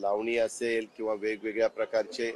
लावणी असेल किंवा वेगवेगळ्या प्रकारचे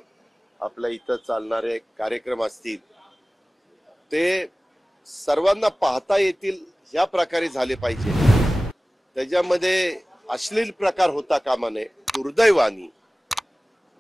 आपल्या इथं चालणारे कार्यक्रम असतील ते सर्वांना पाहता येतील ह्या प्रकारे झाले पाहिजे. त्याच्यामध्ये अश्लील प्रकार होता कामा नये दुर्दैवानी.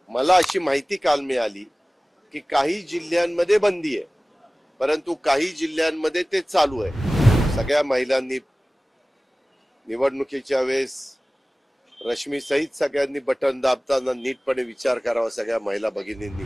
मला अशी माहिती काल मिळाली की काही जिल्ह्यांमध्ये बंदी आहे परंतु काही जिल्ह्यांमध्ये ते चालू आहे. सगळ्या महिलांनी निवडणुकीच्या वेळेस रश्मी सहित सगळ्यांनी बटन दाबताना नीटपणे विचार करावा सगळ्या महिला भगिनींनी.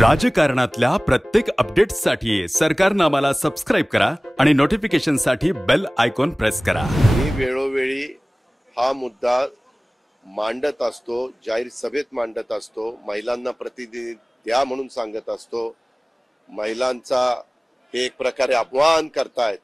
राजकारणातल्या प्रत्येक अपडेट्ससाठी सरकारनामाला सबस्क्राईब करा आणि नोटिफिकेशनसाठी बेल आयकॉन प्रेस करा. मी वेळोवेळी हा मुद्दा मांडत असतो जाहीर सभेत मांडत असतो महिलांना प्रतिनिधी द्या म्हणून सांगत असतो. महिलांचा हे एक प्रकारे अपमान करतायत.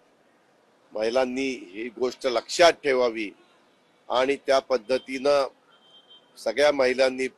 महिलांनी ही गोष्ट लक्षात ठेवावी. आणि त्या पद्धतीनं सगळ्या महिलांनी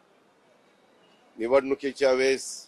निवडणुकीच्या वेळेस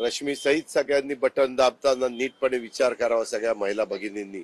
रश्मी सहित सगळ्यांनी बटन दाबताना नीटपणे विचार करावा सगळ्या महिला भगिनींनी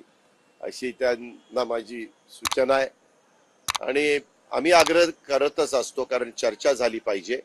अशी त्यांना माझी सूचना आहे. आणि आम्ही आग्रह करतच असतो कारण चर्चा झाली पाहिजे.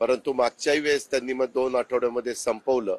परंतु मागच्याही वेळेस त्यांनी मग दोन आठवड्यामध्ये संपवलं.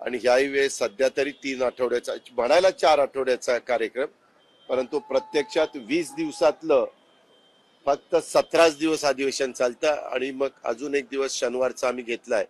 आणि ह्याही वेळेस सध्या तरी तीन आठवड्याचा म्हणायला चार आठवड्याचा कार्यक्रम परंतु प्रत्यक्षात वीस दिवसातलं फक्त सतराच दिवस अधिवेशन चालतं आणि मग अजून एक दिवस शनिवारचा आम्ही घेतलाय.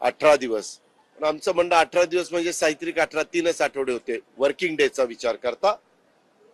अठरा दिवस. पण आमचं म्हणणं अठरा दिवस म्हणजे साहित्रिक अठरा तीनच आठवडे होते. वर्किंग डेचा विचार करता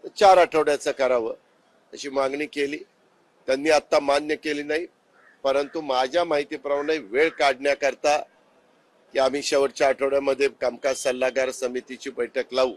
तर चार आठवड्याचं करावं. अशी मागणी केली. त्यांनी आता मान्य केली नाही. परंतु माझ्या माहितीप्रमाणे वेळ काढण्याकरता की आम्ही शेवटच्या आठवड्यामध्ये कामकाज सल्लागार समितीची बैठक लावू.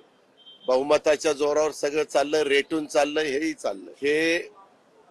बहुमताच्या जोरावर सगळं चाललं रेटून चाललं हेही चाललं. हे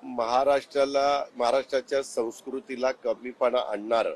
महाराष्ट्राला महाराष्ट्राच्या संस्कृतीला कमीपणा आणणार.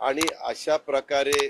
आणि अशा प्रकारे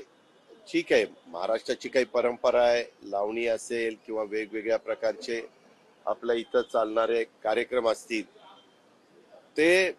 ठीक आहे महाराष्ट्राची काही परंपरा आहे लावणी असेल किंवा वेगवेगळ्या प्रकारचे आपल्या इथं चालणारे कार्यक्रम असतील ते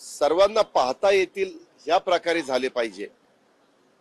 सर्वांना पाहता येतील ह्या प्रकारे झाले पाहिजे.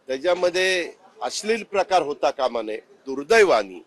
त्याच्यामध्ये अश्लील प्रकार होता कामा नये दुर्दैवानी.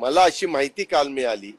मला अशी माहिती काल मिळाली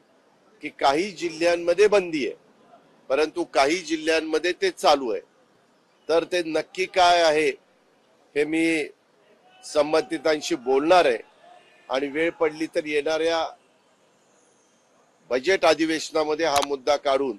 की काही जिल्ह्यांमध्ये बंदी आहे परंतु काही जिल्ह्यांमध्ये ते चालू आहे. तर ते नक्की काय आहे हे मी संबंधितांशी बोलणार आहे. आणि वेळ पडली तर येणाऱ्या बजेट अधिवेशनामध्ये हा मुद्दा काढून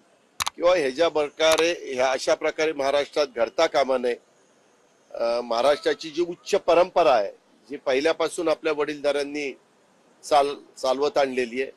किंवा ह्याच्या प्रकारे ह्या अशा प्रकारे महाराष्ट्रात घडता कामा नये. महाराष्ट्राची जी उच्च परंपरा आहे जी पहिल्यापासून आपल्या वडीलधाऱ्यांनी चाल चालवत आणलेली आहे.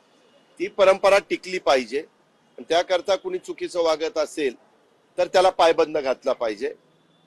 ती परंपरा टिकली पाहिजे. आणि त्याकरता कुणी चुकीचं वागत असेल तर त्याला पायबंद घातला पाहिजे.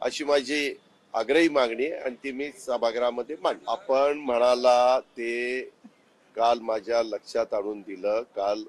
अशी माझी आग्रही मागणी आहे आणि ती मी सभागृहामध्ये मांड आपण म्हणाला ते काल माझ्या लक्षात आणून दिलं. काल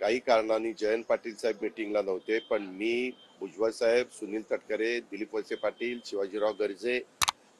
काही कारणाने जयंत पाटील साहेब मिटिंगला नव्हते पण मी भुजबळ साहेब सुनील तटकरे दिलीप वळसे पाटील शिवाजीराव गर्जे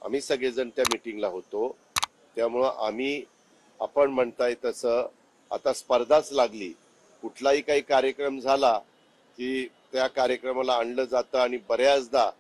आम्ही सगळेजण त्या मिटिंगला होतो. त्यामुळं आम्ही आपण म्हणताय तसं. आता स्पर्धाच लागली. कुठलाही काही कार्यक्रम झाला की त्या कार्यक्रमाला आणलं जातं आणि बऱ्याचदा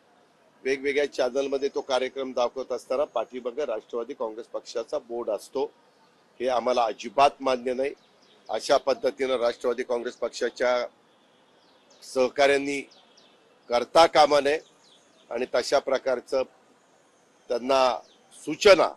वेगवेगळ्या चॅनलमध्ये तो कार्यक्रम दाखवत असताना पाठीमागं राष्ट्रवादी काँग्रेस पक्षाचा बोर्ड असतो. हे आम्हाला अजिबात मान्य नाही. अशा पद्धतीनं राष्ट्रवादी काँग्रेस पक्षाच्या सहकाऱ्यांनी करता कामा नये आणि तशा प्रकारचं त्यांना सूचना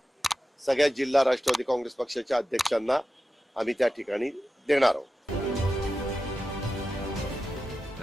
सगळ्या जिल्हा राष्ट्रवादी काँग्रेस पक्षाच्या अध्यक्षांना आम्ही त्या ठिकाणी देणार आहोत.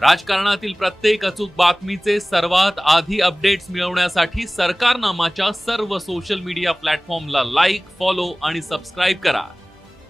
राजकारणातील प्रत्येक अचूक बातमीचे सर्वात आधी अपडेट्स मिळवण्यासाठी सरकारनामाच्या सर्व सोशल मीडिया प्लॅटफॉर्मला लाईक फॉलो आणि सबस्क्राईब करा.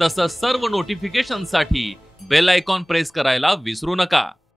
तसंच सर्व नोटिफिकेशनसाठी बेल आयकॉन प्रेस करायला विसरू नका.